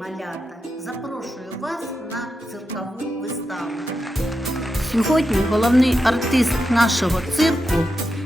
Малята! Запрошую вас на циркову виставу. Сьогодні головний артист нашого цирку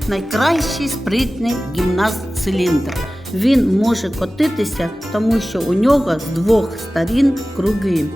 найкращий спритний гімнаст циліндр. Він може котитися, тому що у нього з двох сторін круги.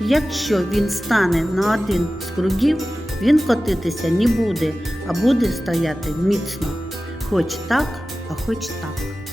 Якщо він стане на один з кругів, він котитися не буде, а буде стояти міцно. Хоч так, а хоч так.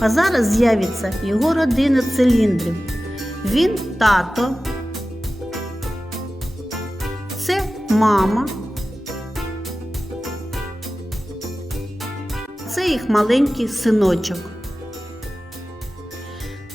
А зараз з'явиться його родина циліндрів. Він тато, це мама, це їх маленький синочок.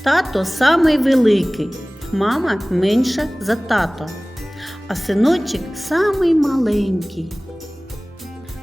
Тато самий великий, мама менша за тато, а синочок самий маленький.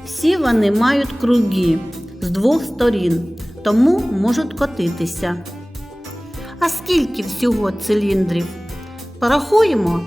Всі вони мають круги з двох сторін, тому можуть котитися. А скільки всього циліндрів? Порахуємо.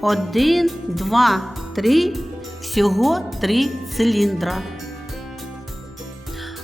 Один, два, три, всього три циліндра.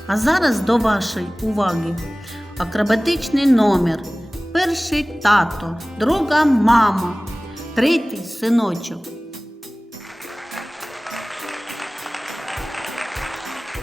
А зараз до вашої уваги акробатичний номер. Перший тато, друга мама, третій синочок.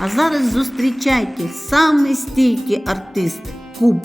А зараз зустрічайте самий стійкий артист куб.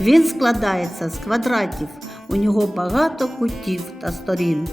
Він складається з квадратів. У нього багато кутів та сторін.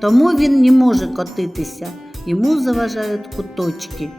Тому він не може котитися. Йому заважають куточки.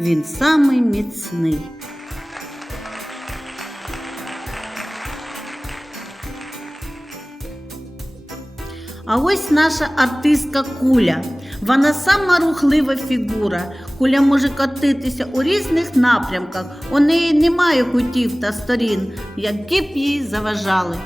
Він самий міцний. А ось наша артистка Куля. Вона сама рухлива фігура. Куля може котитися у різних напрямках. У неї немає кутів та сторін, які б їй заважали.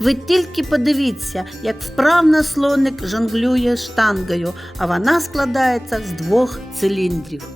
Ви тільки подивіться, як вправно слоник жонглює штангою, а вона складається з двох циліндрів.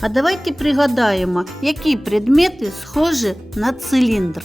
А давайте пригадаємо, які предмети схожі на циліндр.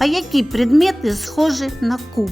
А які предмети схожі на куб?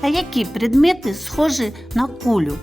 А які предмети схожі на кулю?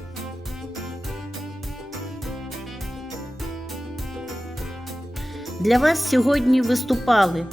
Для вас сьогодні виступали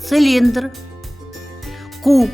циліндр, куб,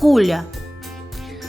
куля.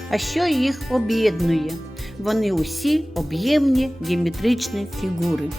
А що їх об'єднує? Вони усі об'ємні геометричні фігури.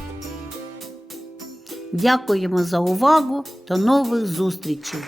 Дякуємо за увагу. До нових зустрічей!